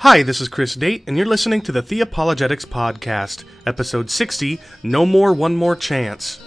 Hi, this is Chris Date, and you're listening to the Theopologetics Podcast, episode 60 No More One More Chance.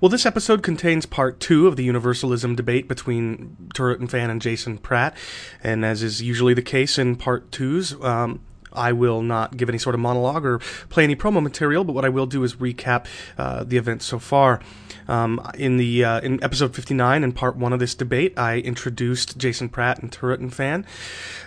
Well, this episode contains part two of the universalism debate between Turretin Fan and Jason Pratt. And as is usually the case in part twos, um, I will not give any sort of monologue or play any promo material, but what I will do is recap uh, the events so far. Um, in the uh, in episode 59, in part one of this debate, I introduced Jason Pratt and Turretin Fan,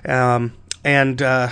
um, and uh,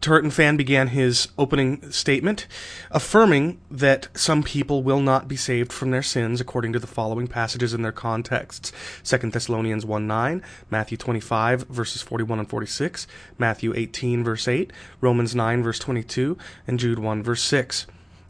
Turretin Fan began his opening statement affirming that some people will not be saved from their sins according to the following passages in their contexts 2 Thessalonians 1 9, Matthew 25, verses 41 and 46, Matthew 18, verse 8, Romans 9, verse 22, and Jude 1, verse 6.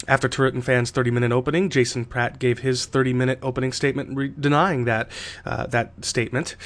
After Turretin Fan's 30 minute opening, Jason Pratt gave his 30 minute opening statement re- denying that uh, that statement.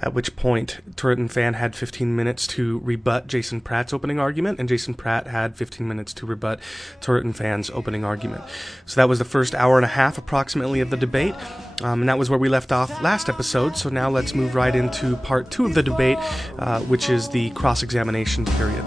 At which point, Turret and Fan had 15 minutes to rebut Jason Pratt's opening argument, and Jason Pratt had 15 minutes to rebut Turretin Fan's opening argument. So that was the first hour and a half, approximately, of the debate. Um, and that was where we left off last episode. So now let's move right into part two of the debate, uh, which is the cross examination period.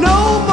No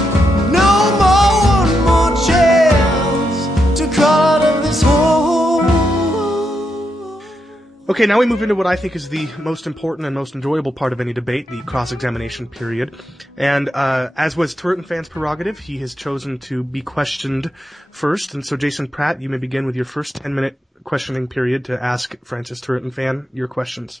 Okay, now we move into what I think is the most important and most enjoyable part of any debate, the cross-examination period. And uh, as was Turretin Fan's prerogative, he has chosen to be questioned first. And so, Jason Pratt, you may begin with your first 10-minute questioning period to ask Francis Turret Fan your questions.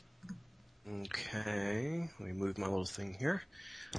Okay, let me move my little thing here.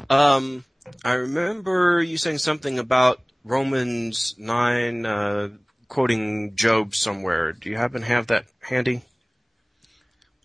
Um, I remember you saying something about Romans 9, uh, quoting Job somewhere. Do you happen to have that handy?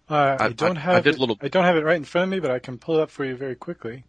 Uh, I, I- don't have I did it, little- I don't have it right in front of me, but I can pull it up for you very quickly.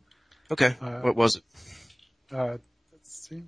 Okay, Uh, what was it? Uh, let's see.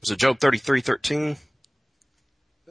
Was it Job 33:13?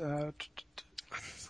Uh, t- t- t-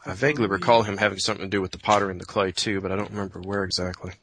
I vaguely recall him having something to do with the potter and the clay too, but I don't remember where exactly.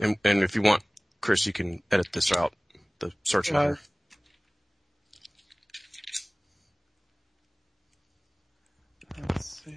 And, and if you want, Chris, you can edit this out, the searching Uh, let's see.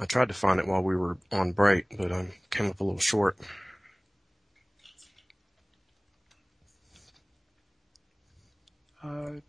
I tried to find it while we were on break, but I came up a little short. Uh,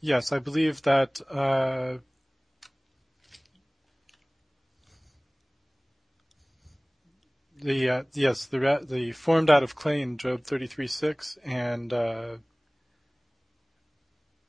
yes, I believe that. Uh, the uh, yes, the the formed out of clay in Job thirty three six and uh,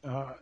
uh,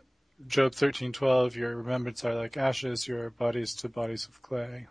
Job thirteen twelve. Your remembrance are like ashes, your bodies to bodies of clay.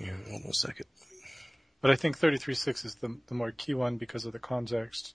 Yeah, hold on a second. But I think thirty three six is the the more key one because of the context.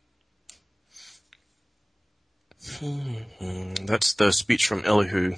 Mm, That's the speech from Elihu.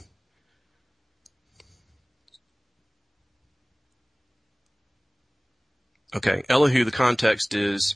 Okay, Elihu. The context is,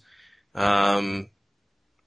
um,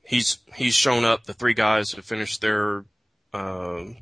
he's he's shown up. The three guys have finished their, um,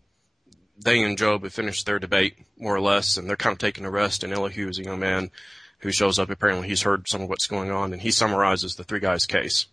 they and Job have finished their debate more or less, and they're kind of taking a rest. And Elihu is a young man who shows up. Apparently, he's heard some of what's going on, and he summarizes the three guys' case.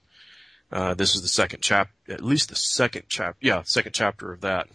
Uh, this is the second chap, at least the second chap, yeah, second chapter of that.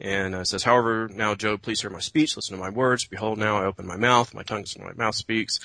And uh, says, however, now Job, please hear my speech, listen to my words. Behold, now I open my mouth, my tongue is when my mouth speaks.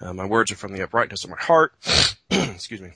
Uh, my words are from the uprightness of my heart. Excuse me.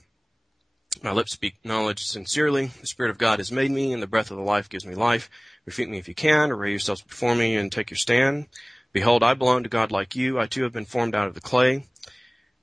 My lips speak knowledge sincerely. The Spirit of God has made me, and the breath of the life gives me life. Refute me if you can, array yourselves before me, and take your stand. Behold, I belong to God like you. I too have been formed out of the clay.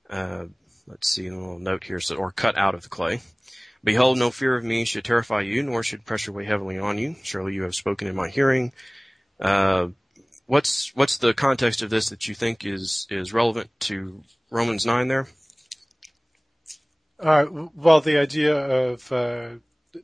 Uh, let's see, a little note here, so, or cut out of the clay. Behold, no fear of me should terrify you, nor should pressure weigh heavily on you. Surely you have spoken in my hearing. Uh, what's what's the context of this that you think is is relevant to Romans nine there? Uh, well, the idea of uh,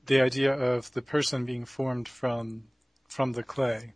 the idea of the person being formed from from the clay.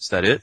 Is that it?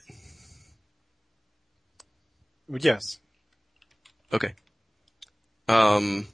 Yes. Okay. Um.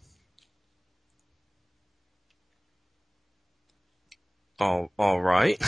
All, all right.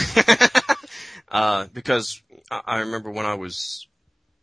uh, because I, I remember when I was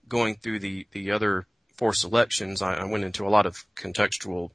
going through the, the other four selections, I, I went into a lot of contextual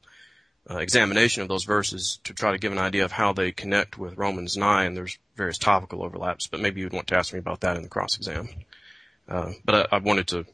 uh, examination of those verses to try to give an idea of how they connect with Romans 9. There's various topical overlaps, but maybe you'd want to ask me about that in the cross exam. Uh, but I, I wanted to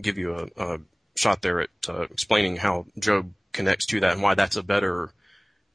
give you a, a shot there at uh, explaining how Job connects to that and why that's a better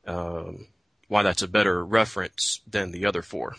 um, why that's a better reference than the other four.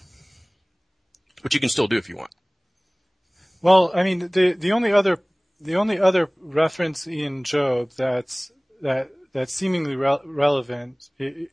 Which you can still do if you want. Well, I mean, the the only other the only other reference in Job that's that that's seemingly re- relevant,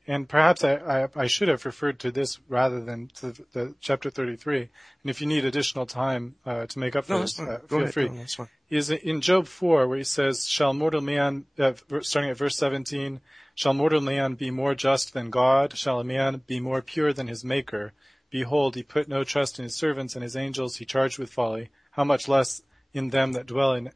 and perhaps I, I, I, should have referred to this rather than to the, the chapter 33. And if you need additional time uh, to make up for no, this, uh, feel ahead. free. No, is in Job 4 where he says, "Shall mortal man," uh, starting at verse 17, "Shall mortal man be more just than God? Shall a man be more pure than his Maker? Behold, he put no trust in his servants, and his angels he charged with folly. How much less in them that dwell in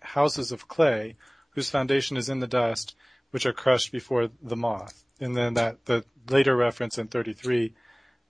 houses of clay, whose foundation is in the dust." Which are crushed before the moth. And then that the later reference in 33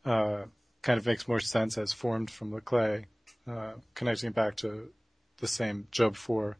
uh, kind of makes more sense as formed from the clay, uh, connecting back to the same Job 4.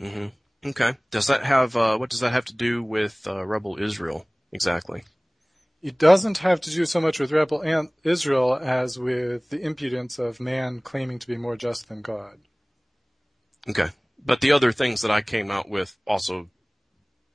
Mm-hmm. Okay. Does that have uh, what does that have to do with uh, rebel Israel exactly? It doesn't have to do so much with rebel Israel as with the impudence of man claiming to be more just than God. Okay. But the other things that I came out with also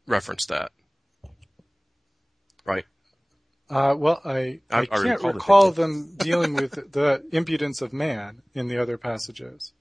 reference that, right? Uh, well, I, I, I can't recall, recall them dealing with the impudence of man in the other passages.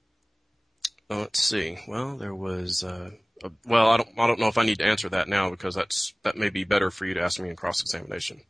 Oh, let's see. Well, there was. Uh, a, well, I don't. I don't know if I need to answer that now because that's that may be better for you to ask me in cross examination.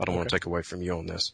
I don't okay. want to take away from you on this.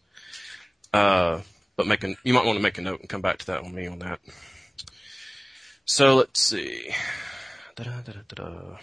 Uh, but make a, you might want to make a note and come back to that on me on that. So let's see. Da-da-da-da-da.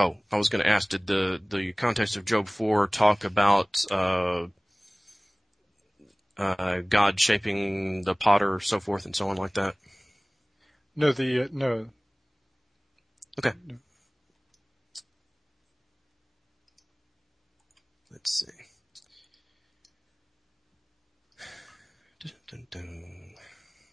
Oh, I was going to ask, did the, the context of Job 4 talk about, uh, uh, God shaping the potter, so forth and so on like that? No, the, uh, no. Okay. No. Let's see. Dun, dun, dun.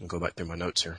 I'll go back through my notes here.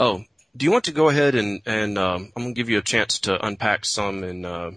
Oh, do you want to go ahead and and um, I'm going to give you a chance to unpack some in uh,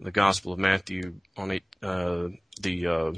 the Gospel of Matthew on eight, uh, the uh,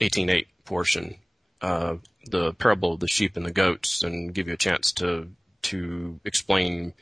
18:8 portion, uh, the parable of the sheep and the goats, and give you a chance to to explain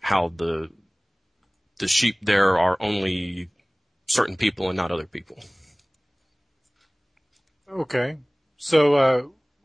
how the the sheep there are only certain people and not other people. Okay, so uh,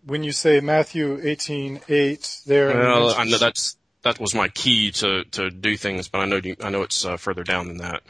when you say Matthew 18:8 there. Well, I know that's that was my key to to do things, but I know I know it's uh, further down than that.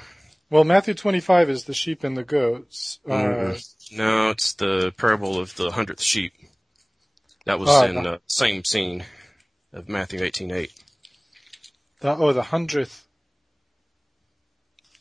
Well, Matthew 25 is the sheep and the goats. Uh, mm-hmm. no, it's the parable of the hundredth sheep. That was uh, in the same scene of Matthew 18:8. The, oh, the hundredth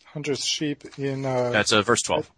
hundredth sheep in. Uh, That's uh, verse 12.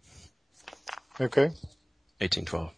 Okay. 18:12.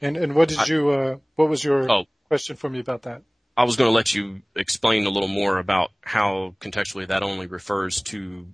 And and what did I, you uh, what was your oh, question for me about that? I was going to let you explain a little more about how contextually that only refers to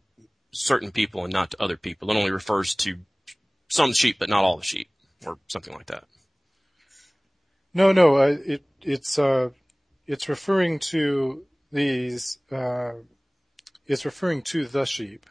certain people and not to other people. It only refers to some sheep, but not all the sheep, or something like that. No, no, uh, it it's uh, it's referring to these. Uh, it's referring to the sheep,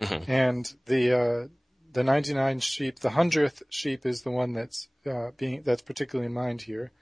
mm-hmm. and the uh, the 99 sheep, the hundredth sheep is the one that's uh, being that's particularly in mind here,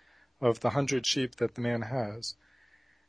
of the hundred sheep that the man has,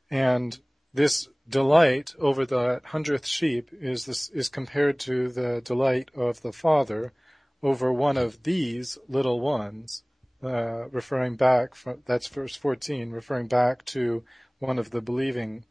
and this delight over the hundredth sheep is this is compared to the delight of the father over one of these little ones, uh, referring back from that's verse 14, referring back to one of the believing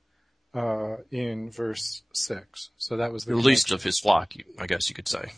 uh, in verse six. So that was the, the least of his flock, I guess you could say.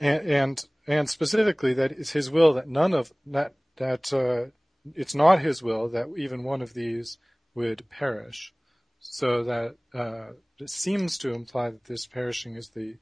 And and, and specifically that it's his will that none of that that uh, it's not his will that even one of these would perish. So that uh, it seems to imply that this perishing is the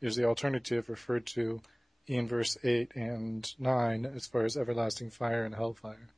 is the alternative referred to in verse eight and nine as far as everlasting fire and hellfire.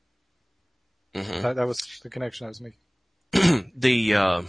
Mhm. That, that was the connection I was making. the uh,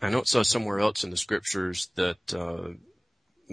I know it says somewhere else in the scriptures that uh,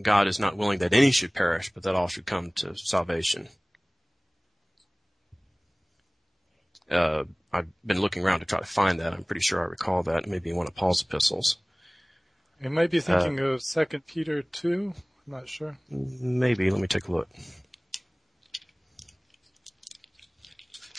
God is not willing that any should perish, but that all should come to salvation. Uh, I've been looking around to try to find that. I'm pretty sure I recall that, maybe in one of Paul's epistles. I might be thinking of Second Peter two. I'm not sure. Maybe. Let me take a look.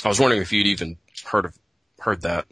I was wondering if you'd even heard of heard that.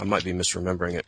I might be misremembering it.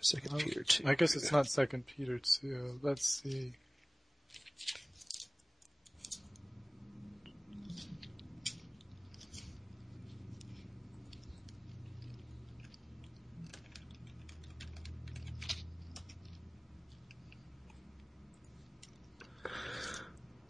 Second Peter two. I guess it's not Second Peter two. Let's see.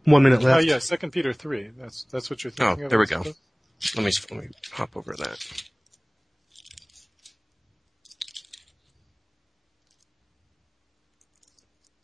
One minute left. Oh left. yeah, Second Peter three. That's that's what you're Oh, thinking of. there we go. Let me let me hop over that.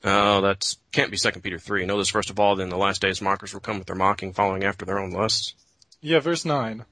Oh, that's can't be Second Peter three. Notice first of all, then the last days mockers will come with their mocking, following after their own lusts. Yeah, verse nine.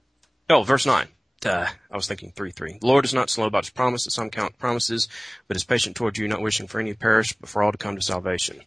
Oh, verse nine. Duh. I was thinking three three. The Lord is not slow about his promise, as some count promises, but is patient toward you, not wishing for any to perish, but for all to come to salvation.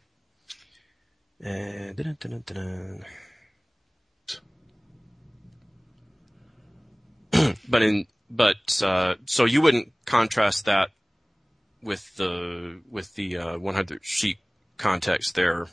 And dun, dun, dun, dun, dun. but in but uh, so you wouldn't contrast that with the with the uh, 100 sheep context there,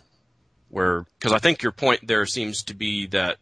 where because I think your point there seems to be that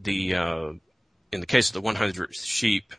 the uh, in the case of the 100 sheep,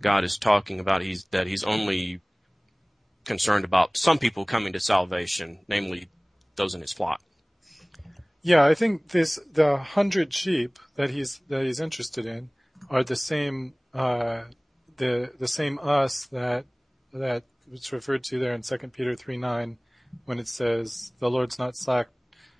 God is talking about he's that he's only concerned about some people coming to salvation, namely those in his flock. Yeah, I think this the hundred sheep that he's that he's interested in are the same uh, the the same us that that it's referred to there in 2 Peter three nine when it says the Lord's not slack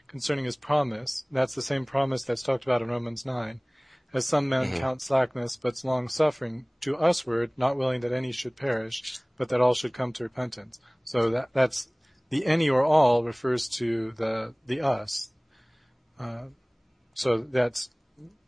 concerning his promise. That's the same promise that's talked about in Romans nine. As some men count slackness, but long suffering to usward, not willing that any should perish, but that all should come to repentance. So that that's the any or all refers to the the us, uh, so that's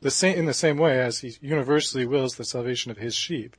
the same in the same way as he universally wills the salvation of his sheep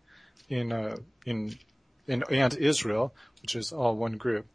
in uh, in in and Israel, which is all one group.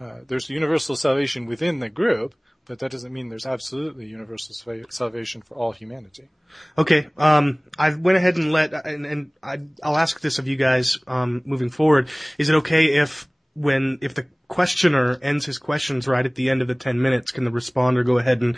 Uh, there's universal salvation within the group, but that doesn't mean there's absolutely universal salvation for all humanity. Okay. Um, I went ahead and let, and, and I, I'll ask this of you guys um, moving forward. Is it okay if when if the questioner ends his questions right at the end of the ten minutes, can the responder go ahead and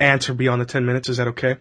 answer beyond the ten minutes? Is that okay?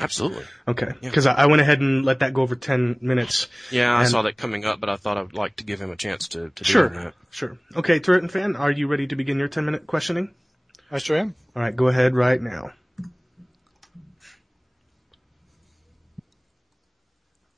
Absolutely. Okay. Because I, I went ahead and let that go over ten minutes. Yeah, I saw that coming up, but I thought I would like to give him a chance to, to Sure. do that. Sure. Okay, Turretin Fan, are you ready to begin your ten minute questioning? I sure am. All right, go ahead right now.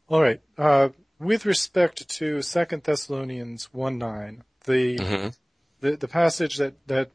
All right. Uh, with respect to Second Thessalonians one nine, the Mhm. the the passage that that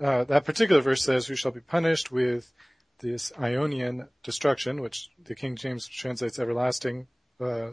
uh, that particular verse says, "Who shall be punished with this aionian destruction," which the King James translates everlasting. Uh,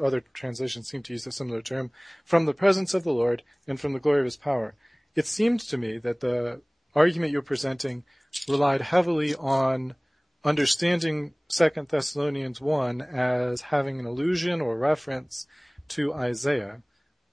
other translations seem to use a similar term from the presence of the Lord and from the glory of His power. It seemed to me that the argument you're presenting relied heavily on understanding Second Thessalonians one as having an allusion or reference to Isaiah.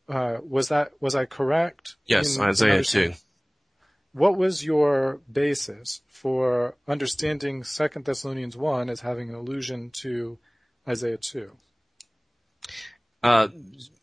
Uh, was that was I correct? Yes, Isaiah understanding- 2. What was your basis for understanding Second Thessalonians one as having an allusion to Isaiah two? Uh,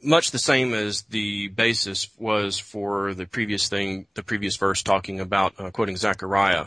much the same as the basis was for the previous thing, the previous verse talking about uh, quoting Zechariah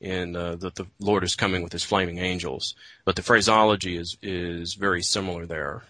in uh, that the Lord is coming with his flaming angels. But the phraseology is is very similar there.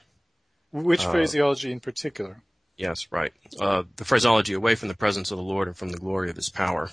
Which Uh, phraseology in particular? Yes, right. Uh, the phraseology away from the presence of the Lord and from the glory of his power.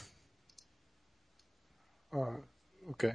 Okay.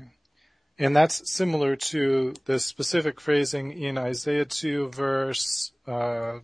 And that's similar to the specific phrasing in Isaiah 2 verse, uh,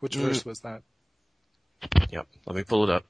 which Mm. verse was that? Yep. Let me pull it up.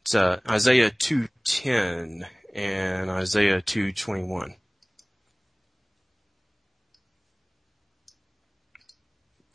It's uh, Isaiah 2:10 and Isaiah 2:21.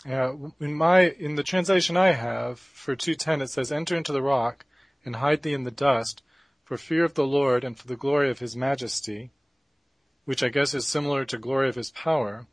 Yeah, in my in the translation I have for 210 it says enter into the rock and hide thee in the dust for fear of the Lord and for the glory of his majesty, which I guess is similar to glory of his power.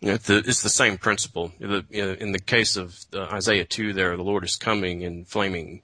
Yeah, It's the, it's the same principle. In the case of uh, Isaiah 2 there, the Lord is coming in flaming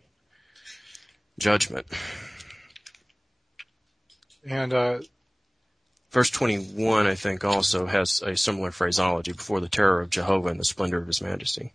judgment. And uh, Verse 21, I think, also has a similar phraseology before the terror of Jehovah and the splendor of his majesty.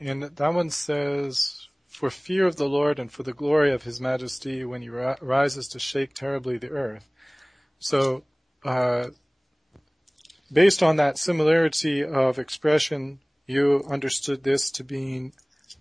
and that one says for fear of the Lord and for the glory of his majesty when he ri- rises to shake terribly the earth. So uh, based on that similarity of expression, you understood this to mean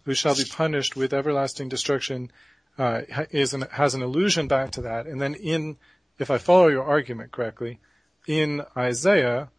who shall be punished with everlasting destruction uh, is an, has an allusion back to that. And then in, if I follow your argument correctly, in Isaiah,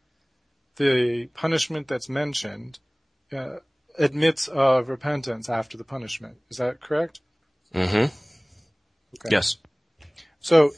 the punishment that's mentioned uh, admits of repentance after the punishment. Is that correct? Mm-hmm. Okay. Yes. So,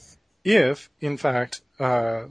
if in fact uh,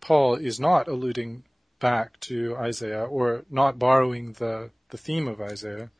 Paul is not alluding back to Isaiah or not borrowing the the theme of Isaiah,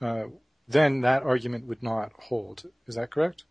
uh, then that argument would not hold. Is that correct?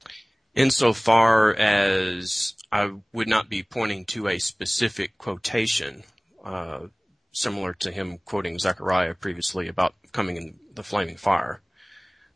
Insofar as I would not be pointing to a specific quotation, uh, similar to him quoting Zechariah previously about coming in the flaming fire.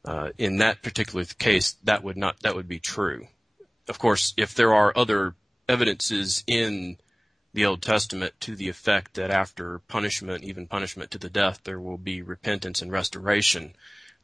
Uh, in that particular case, that would not that would be true. Of course, if there are other evidences in the Old Testament to the effect that after punishment, even punishment to the death, there will be repentance and restoration,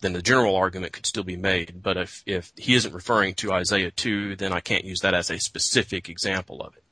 then the general argument could still be made. But if, if he isn't referring to Isaiah 2, then I can't use that as a specific example of it.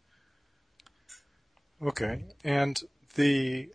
Okay. And the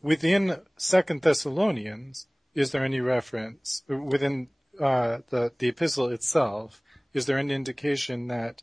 within Second Thessalonians, is there any reference within uh, the the epistle itself? Is there any indication that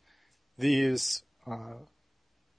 these uh,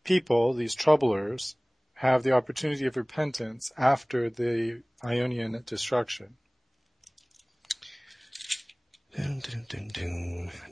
people, these troublers, have the opportunity of repentance after the aionian destruction?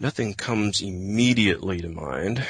Nothing comes immediately to mind.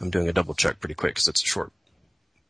I'm doing a double check pretty quick because it's a short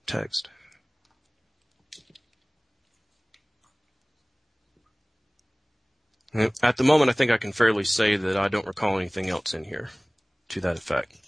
text. At the moment, I think I can fairly say that I don't recall anything else in here to that effect.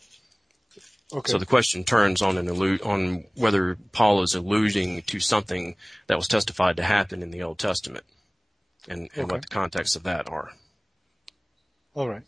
Okay. So the question turns on an allu- on whether Paul is alluding to something that was testified to happen in the Old Testament, and, and Okay. what the context of that are. All right.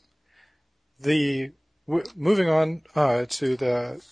The w- moving on uh, to the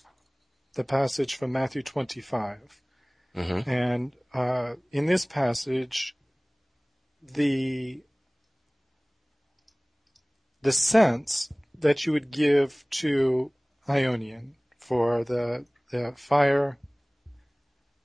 the passage from Matthew 25, Mhm. and uh, in this passage, the the sense that you would give to aionian for the the fire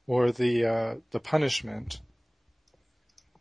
or the uh, the punishment.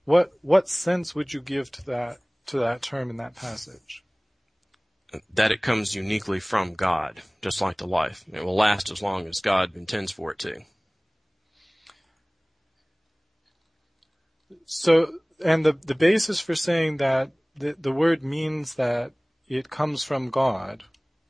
What what sense would you give to that to that term in that passage? That it comes uniquely from God, just like the life. It will last as long as God intends for it to. So, and the the basis for saying that the the word means that it comes from God.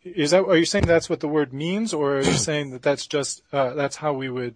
Is that are you saying that's what the word means, or are you saying that that's just uh, that's how we would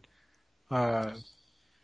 uh,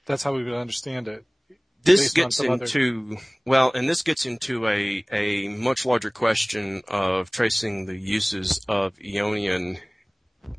that's how we would understand it? This gets some other- into well, and this gets into a a much larger question of tracing the uses of aionian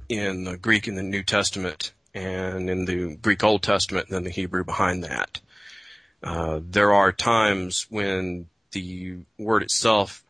in the Greek in the New Testament and in the Greek Old Testament, and then the Hebrew behind that. Uh, there are times when the word itself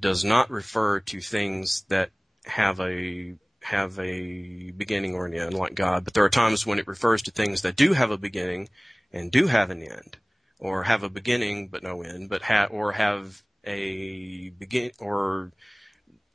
does not refer to things that have a have a beginning or an end like God, but there are times when it refers to things that do have a beginning and do have an end, or have a beginning but no end, but ha- or have a begin or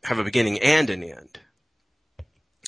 have a beginning and an end.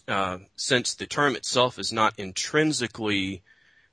Uh, since the term itself is not intrinsically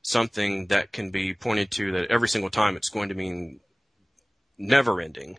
something that can be pointed to that every single time it's going to mean never ending,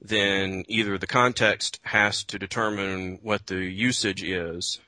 then either the context has to determine what the usage is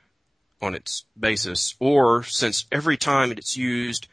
on its basis, or since every time it's used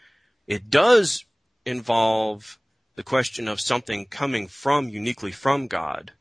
it does involve the question of something coming from uniquely from God,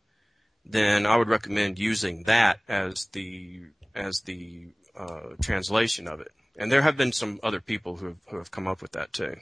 then I would recommend using that as the as the uh, translation of it. And there have been some other people who have, who have come up with that too.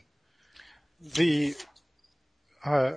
The uh,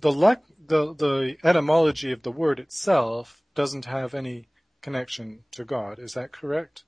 the, the the etymology of the word itself doesn't have any connection to God. Is that correct?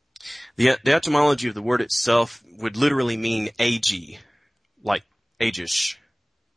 The, the etymology of the word itself would literally mean agi, like agish.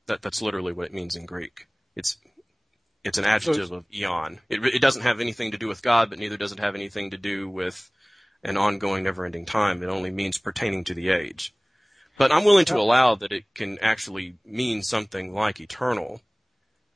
That, that's literally what it means in Greek. It's, it's an adjective so of eon. It, it doesn't have anything to do with God, but neither does it have anything to do with an ongoing, never-ending time. It only means pertaining to the age. But I'm willing to allow that it can actually mean something like eternal.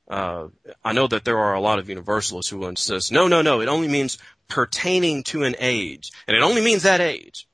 Uh, I know that there are a lot of universalists who insist, no, no, no, it only means pertaining to an age, and it only means that age.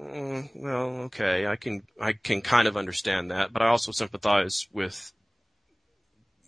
Mm, well, okay, I can I can kind of understand that, but I also sympathize with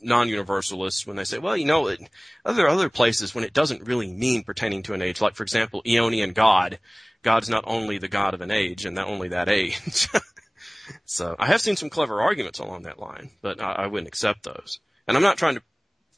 non-universalists when they say, well, you know, it, other other places when it doesn't really mean pertaining to an age, like for example, Aeonian God. God's not only the God of an age and not only that age. so I have seen some clever arguments along that line, but I, I wouldn't accept those. And I'm not trying to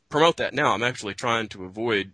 promote that now. I'm actually trying to avoid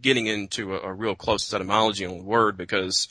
getting into a, a real close etymology on the word because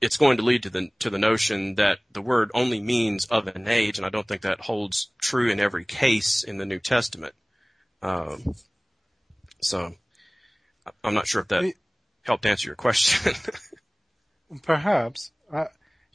it's going to lead to the to the notion that the word only means of an age, and I don't think that holds true in every case in the New Testament. Um, so I'm not sure if that helped answer your question. Perhaps. Uh,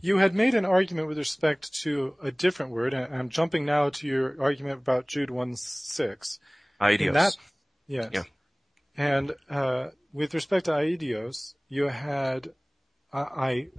you had made an argument with respect to a different word, and I'm jumping now to your argument about Jude 1 6. Aidios. That, yes. Yeah. And uh, with respect to aidios, you had I,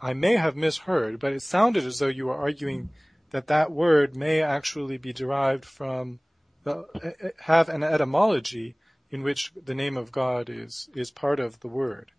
I may have misheard, but it sounded as though you were arguing that that word may actually be derived from the, have an etymology in which the name of God is is part of the word.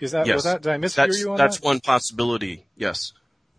Is that yes. was that did I mishear that's, you on that's that? That's one possibility. Yes.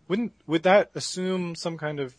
Wouldn't would that assume some kind of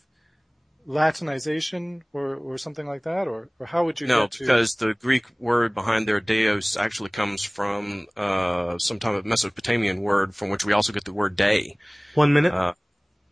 Latinization or, or something like that, or, or how would you no, get to? because the Greek word behind their deos actually comes from uh, some type of Mesopotamian word from which we also get the word day. One minute. Uh,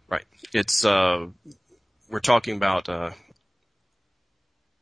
right. It's uh, we're talking about uh,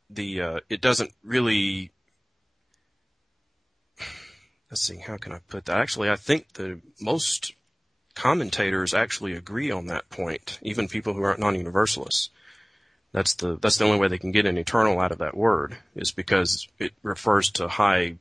the. Uh, it doesn't really. Let's see. How can I put that? Actually, I think the most commentators actually agree on that point, even people who aren't non-universalists. That's the that's the only way they can get an eternal out of that word is because it refers to high.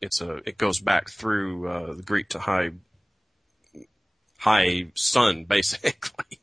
It's a it goes back through uh, the Greek to high high sun basically,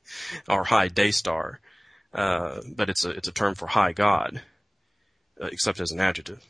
or high day star, uh, but it's a it's a term for high God, uh, except as an adjective.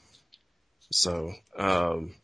So um,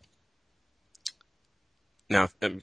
now, um,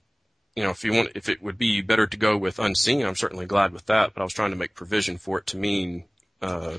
you know, if you want, if it would be better to go with unseen, I'm certainly glad with that. But I was trying to make provision for it to mean uh,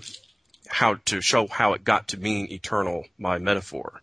how to show how it got to mean eternal by metaphor,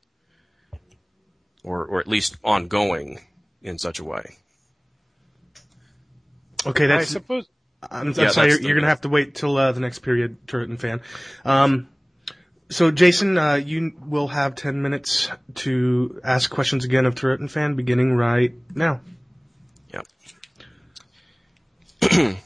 or or at least ongoing in such a way. Okay, that's. I suppose. I'm, I'm yeah, sorry, you're, you're going to have to wait till uh, the next period, Turretin Fan. Um, so, Jason, uh, you will have 10 minutes to ask questions again of Turretin Fan, beginning right now. Yep.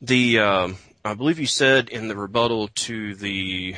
the um, I believe you said in the rebuttal to the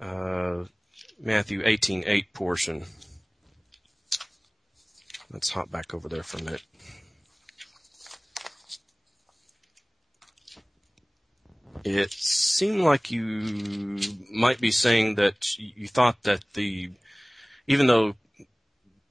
uh, Matthew 18:8 portion. Let's hop back over there for a minute. It seemed like you might be saying that you thought that the, even though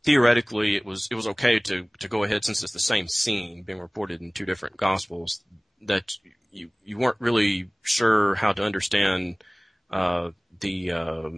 theoretically it was it was okay to to go ahead since it's the same scene being reported in two different gospels, that you you weren't really sure how to understand uh, the uh,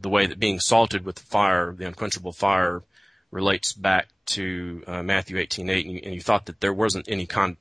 the way that being salted with the fire, the unquenchable fire, relates back to uh, Matthew 18:8, and, and, you thought that there wasn't any con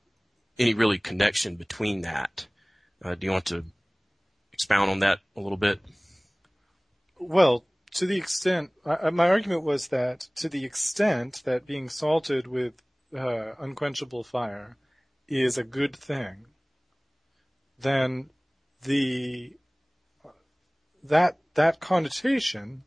any really connection between that. Uh, do you want to expound on that a little bit? Well, to the extent, my argument was that to the extent that being salted with uh, unquenchable fire is a good thing, then the that that connotation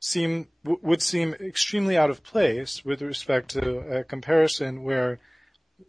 seem w- would seem extremely out of place with respect to a comparison where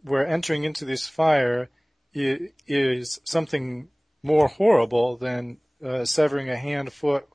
where entering into this fire is something more horrible than uh, severing a hand, foot,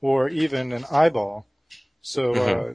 or even an eyeball. So, uh,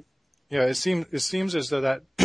yeah, it seems it seems as though that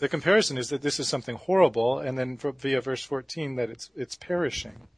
the comparison is that this is something horrible, and then via verse fourteen that it's it's perishing,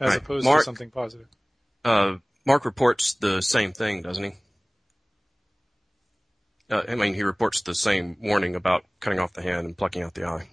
as Right. opposed Mark- to something positive. Uh, Mark reports the same thing, doesn't he? Uh, I mean, he reports the same warning about cutting off the hand and plucking out the eye.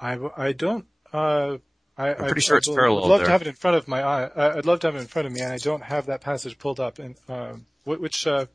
I, I don't. Uh, I, I'm pretty sure it's I'd parallel love there. to have it in front of my eye. I- I'd love to have it in front of me, and I don't have that passage pulled up. And um, wh- which uh,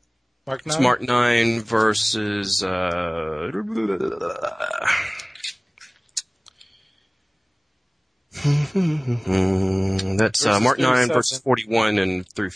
Mark It's nine? Mark 9 verses, uh, that's uh, Mark 9 verses 41 and through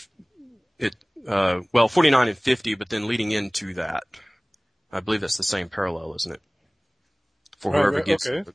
it, uh, well, 49 and 50, but then leading into that. I believe that's the same parallel, isn't it? For whoever right, gets, okay.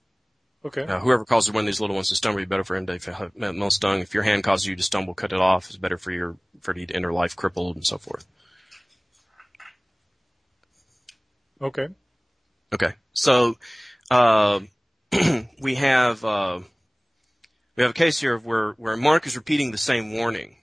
Okay. uh, whoever causes one of these little ones to stumble, be better for him to have well stung. If your hand causes you to stumble, cut it off. It's better for your, for you to enter life crippled and so forth. Okay. Okay. So, uh, we have, uh, we have a case here of where, where Mark is repeating the same warning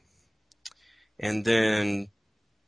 and then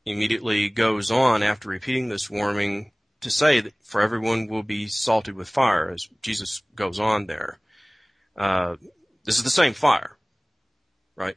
immediately goes on after repeating this warning to say that for everyone will be salted with fire as Jesus goes on there. Uh, this is the same fire, right?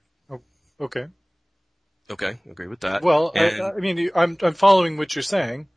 Okay. Okay. Agree with that. Well, I, And- I mean, I'm I'm following what you're saying.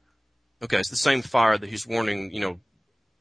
Okay, it's the same fire that he's warning, you know,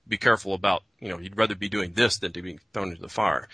be careful about, you know, you'd rather be doing this than to be thrown into the fire.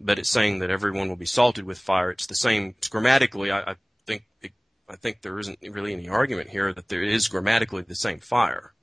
But it's saying that everyone will be salted with fire. It's the same grammatically. I, I think it, I think there isn't really any argument here that there is grammatically the same fire.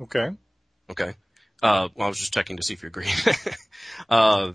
Okay. Okay. Uh, well, I was just checking to see if you agree. uh,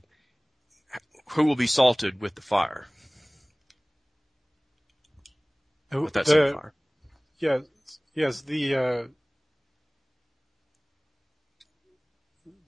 who will be salted with the fire? With that The- same fire. Yes, yes. The uh,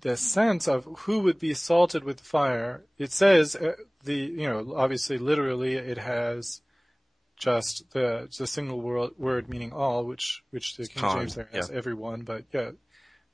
the sense of who would be salted with fire. It says uh, the you know obviously literally it has just the the single word, word meaning all, which which the King James there has yeah. everyone, but yeah,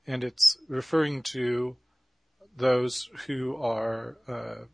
and it's referring to those who are uh,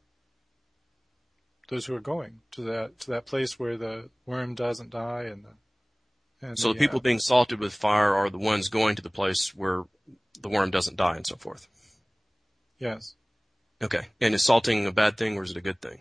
those who are going to that to that place where the worm doesn't die and the and So the people uh, being salted with fire are the ones going to the place where the worm doesn't die and so forth. Yes. Okay. And is salting a bad thing or is it a good thing?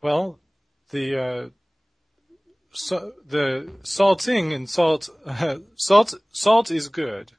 Well, the uh, so, the salting and salt salt salt is good,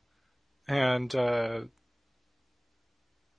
and uh,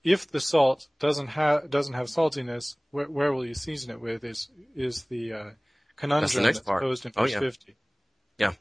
if the salt doesn't have doesn't have saltiness, where, where will you season it with? Is is the uh, conundrum next that's part. posed in Oh, verse yeah. fifty? Yeah.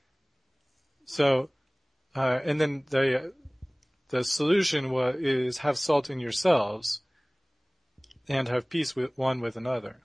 So, uh, and then the the solution wa- is have salt in yourselves, and have peace with one with another.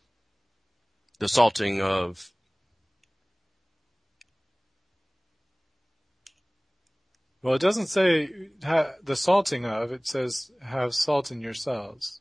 The salting of, Well, it doesn't say ha- the salting of. It says have salt in yourselves.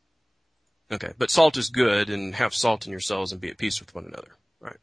okay, but salt is good and have salt in yourselves and be at peace with one another. Right.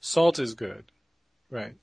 Salt is good, right?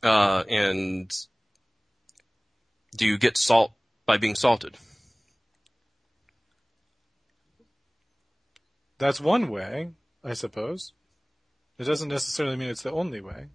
Uh, and do you get salt by being salted? That's one way, I suppose. It doesn't necessarily mean it's the only way.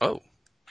Oh,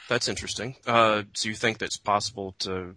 that's interesting. Uh, so you think that it's possible to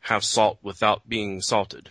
have salt without being salted?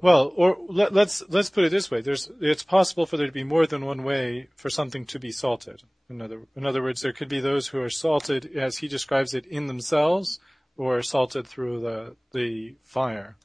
Well, or let, let's let's put it this way: there's it's possible for there to be more than one way for something to be salted. In other in other words, there could be those who are salted, as he describes it, in themselves, or salted through the the fire.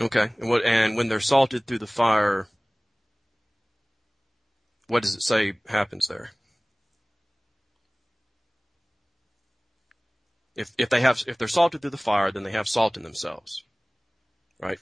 Okay. And what, and when they're salted through the fire, what does it say happens there? If, if they have, if they're salted through the fire, then they have salt in themselves. Right?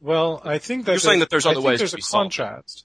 Well, I think that You're saying that there's other ways there's a be salted.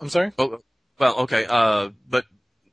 I'm sorry. Oh, well, okay. Uh, but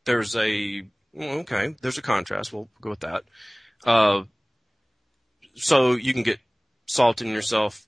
there's a, okay, there's a contrast. We'll go with that. Uh, so you can get salt in yourself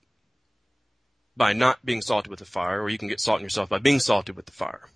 by not being salted with the fire, or you can get salt in yourself by being salted with the fire.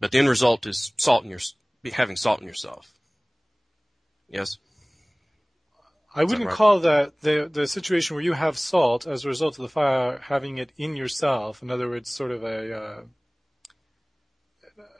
But the end result is salt in your having salt in yourself. Yes. I wouldn't right? call that the the situation where you have salt as a result of the fire having it in yourself. In other words, sort of a.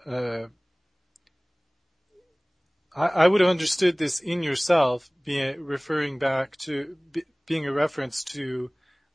Uh, I, I would have understood this in yourself being referring back to be, being a reference to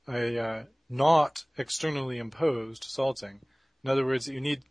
a uh, not externally imposed salting. In other words, you need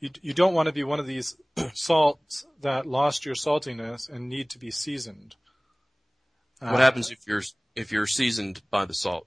you, you don't want to be one of these salts that lost your saltiness and need to be seasoned. What uh, happens if you're if you're seasoned by the salt?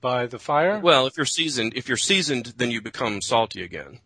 By the fire? Well, if you're seasoned, if you're seasoned, then you become salty again.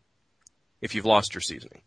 If you've lost your seasoning,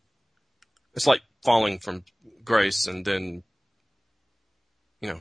it's like falling from grace and then, you know,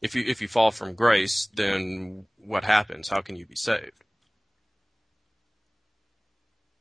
if you if you fall from grace, then what happens? How can you be saved?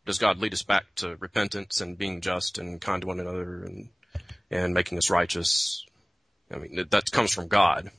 Does God lead us back to repentance and being just and kind to one another and and making us righteous? I mean, that comes from God.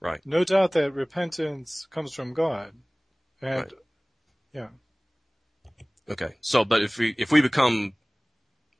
Right. No doubt that repentance comes from God. And right. yeah. Okay. So, but if we, if we become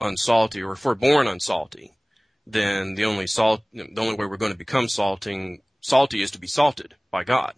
unsalty or if we're born unsalty, then the only salt, the only way we're going to become salting, salty is to be salted by God.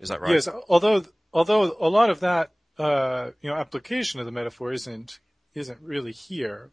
Is that right? Yes. Although, although a lot of that, uh, you know, application of the metaphor isn't, isn't really here.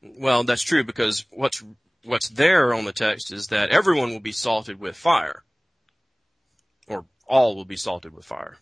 Well, that's true because what's, what's there on the text is that everyone will be salted with fire. Or all will be salted with fire.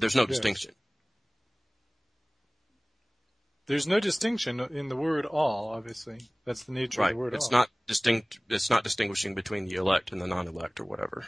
There's no yes. distinction. There's no distinction in the word all, obviously. That's the nature right. of the word it's all. not distinct it's not distinguishing between the elect and the non elect or whatever.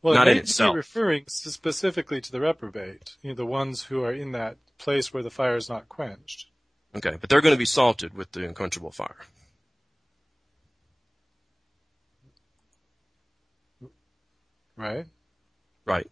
Well, not it in itself. Be referring specifically to the reprobate, you know, the ones who are in that place where the fire is not quenched. Okay, but they're going to be salted with the unquenchable fire. Right. Right.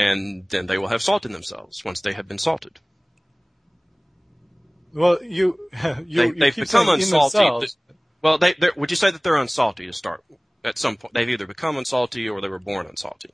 And then they will have salt in themselves once they have been salted. Well, you, you, they, have become unsalty. Well, they, would you say that they're unsalty to start at some point? They've either become unsalty or they were born unsalty.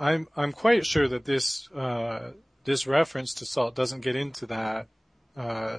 I'm I'm quite sure that this uh, this reference to salt doesn't get into that uh,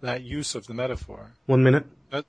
that use of the metaphor. One minute. That,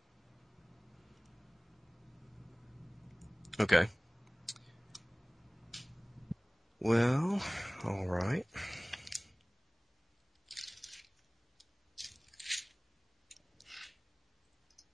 okay. Well, all right.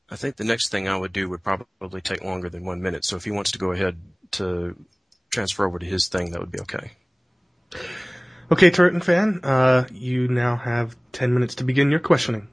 I think the next thing I would do would probably take longer than one minute. So if he wants to go ahead to transfer over to his thing, that would be okay. Okay, Turretin Fan, uh, you now have 10 minutes to begin your questioning.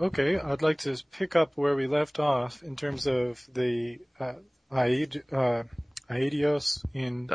Okay, I'd like to pick up where we left off in terms of the uh, Aid, uh, Aidios in.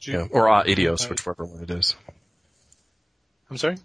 Ju- yeah. Or uh, Aidios, whichever one it is. I'm sorry?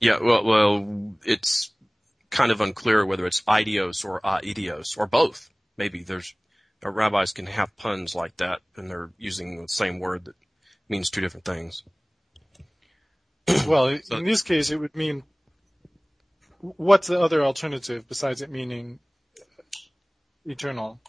Yeah, well, well, it's kind of unclear whether it's Idios or uh, Aidios or both. Maybe there's uh, rabbis can have puns like that, and they're using the same word that means two different things. well, so, in this case, it would mean what's the other alternative besides it meaning uh, eternal?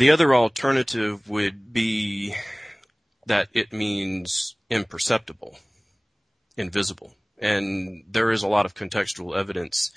The other alternative would be that it means imperceptible, invisible. And there is a lot of contextual evidence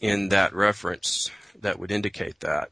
in that reference that would indicate that.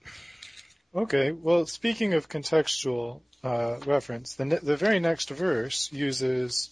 Okay, well, speaking of contextual uh, reference, the ne- the very next verse uses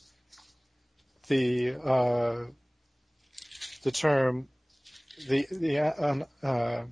the uh, the term the the uh,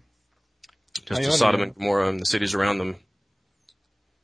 just as Sodom and Gomorrah and the cities around them.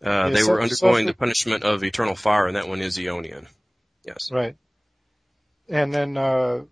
Uh, they were undergoing the punishment of eternal fire, and that one is Eonian. Yes. Right. And then, uh,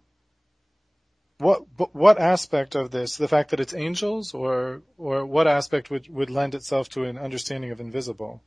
what what aspect of this, the fact that it's angels, or or what aspect would would lend itself to an understanding of invisible?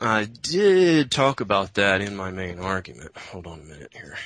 I did talk about that in my main argument. Hold on a minute here.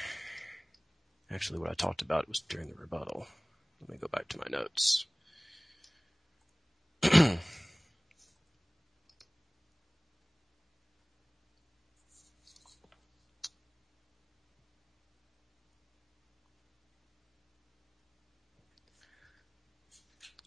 Actually, what I talked about was during the rebuttal. Let me go back to my notes.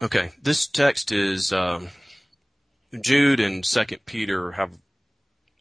okay, this text is um, Jude and Second Peter have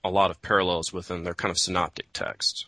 a lot of parallels within their kind of synoptic texts.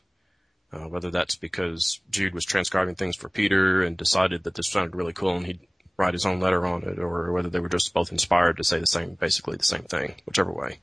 Uh, whether that's because Jude was transcribing things for Peter and decided that this sounded really cool and he write his own letter on it, or whether they were just both inspired to say the same, basically the same thing, whichever way.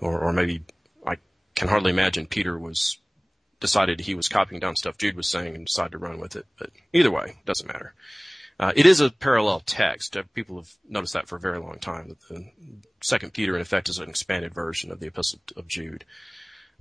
Or, or maybe I can hardly imagine Peter was decided he was copying down stuff Jude was saying and decided to run with it. But either way, doesn't matter. Uh, it is a parallel text. Uh, people have noticed that for a very long time. That the Second Peter, in effect, is an expanded version of the Epistle of Jude.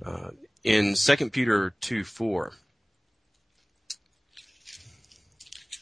Uh, in Second Peter two four,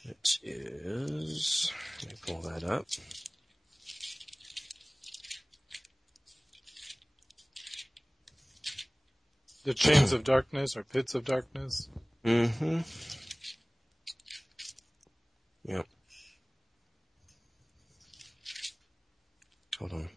which is let me pull that up. The chains of darkness or pits of darkness. Mm-hmm. Yep. Hold on.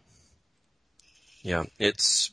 Yeah, it's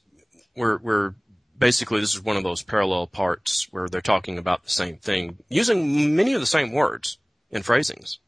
we're we're basically this is one of those parallel parts where they're talking about the same thing using many of the same words and phrasings.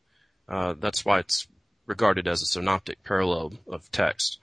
Uh, that's why it's regarded as a synoptic parallel of text.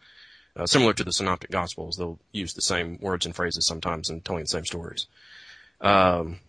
Uh, similar to the synoptic gospels, they'll use the same words and phrases sometimes in telling the same stories. Um,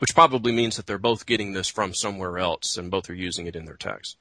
which probably means that they're both getting this from somewhere else and both are using it in their text.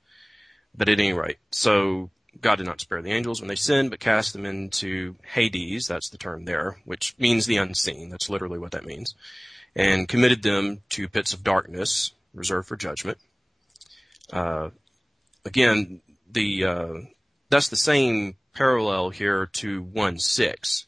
But at any rate, so God did not spare the angels when they sinned, but cast them into Hades, that's the term there, which means the unseen, that's literally what that means, and committed them to pits of darkness, reserved for judgment. Uh, again, the, uh, that's the same parallel here to 1 6.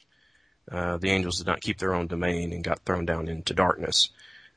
Uh, the angels did not keep their own domain and got thrown down into darkness.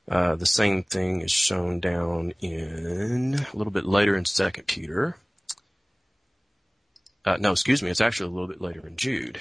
Uh, the same thing is shown down in a little bit later in Second Peter. Uh, no, excuse me, it's actually a little bit later in Jude.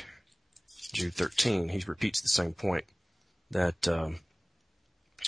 Jude 13, he repeats the same point that um,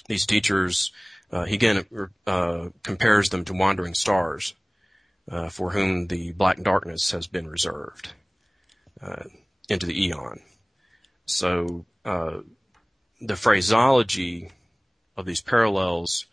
these teachers, uh, he again uh, compares them to wandering stars, uh, for whom the black darkness has been reserved uh, into the eon. So uh, the phraseology of these parallels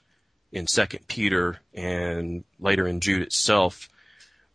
in Second Peter and later in Jude itself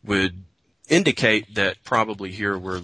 would indicate that probably here we're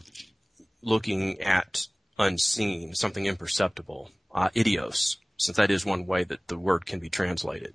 looking at unseen, something imperceptible, uh, idios, since that is one way that the word can be translated.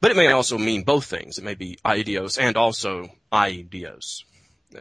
But it may also mean both things. It may be idios and also idios.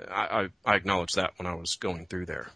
I, I, I acknowledge that when I was going through there.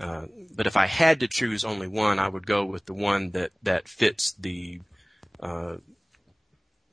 Uh, but if I had to choose only one, I would go with the one that that fits the uh,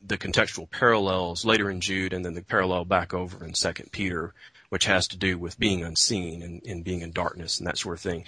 the contextual parallels later in Jude, and then the parallel back over in Second Peter, which has to do with being unseen and, and being in darkness and that sort of thing.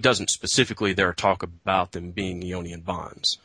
Doesn't specifically there talk about them being aionian bonds.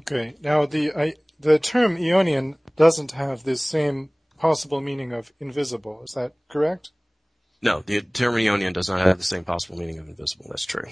Okay. Now the I, the term aionian doesn't have this same possible meaning of invisible. Is that correct? No, the term aionian does not have the same possible meaning of invisible. That's true.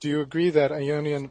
Do you agree that aionian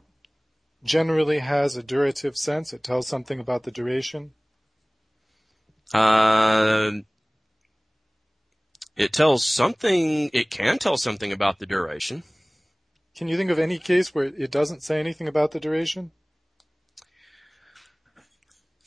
generally has a durative sense? It tells something about the duration? Uh, it tells something, it can tell something about the duration. Can you think of any case where it doesn't say anything about the duration?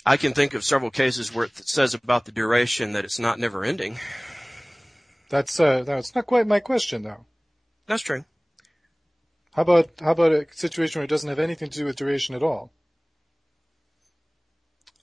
I can think of several cases where it says about the duration that it's not never ending. That's uh, that's not quite my question though. That's true. How about how about a situation where it doesn't have anything to do with duration at all?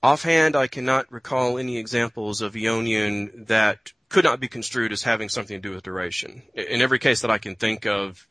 Offhand, I cannot recall any examples of Aeonian that could not be construed as having something to do with duration. In every case that I can think of,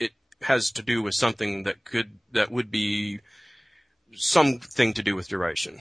it has to do with something that could that would be something to do with duration.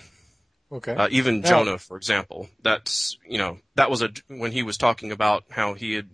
Okay. Uh, even Jonah, for example, that's you know that was a when he was talking about how he had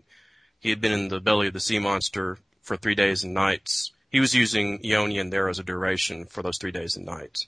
he had been in the belly of the sea monster for three days and nights. He was using aionian there as a duration for those three days and nights.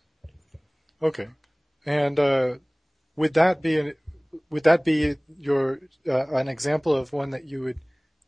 Okay. And uh, would that be an, would that be your uh, an example of one that you would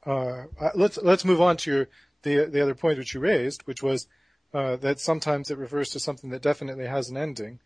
uh, uh, let's let's move on to your the the other point which you raised, which was uh, that sometimes it refers to something that definitely has an ending.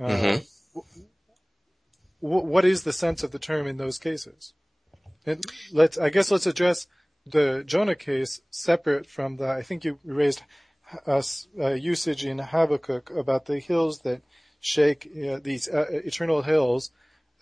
Uh, Mhm. wh- what is the sense of the term in those cases? And let's I guess let's address the Jonah case separate from the I think you raised s- uh, usage in Habakkuk about the hills that shake uh, these uh, eternal hills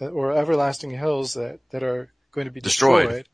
Uh, or everlasting hills that, that are going to be Destroyed. destroyed.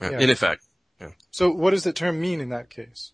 Yeah, Yeah. In effect, So what does the term mean in that case?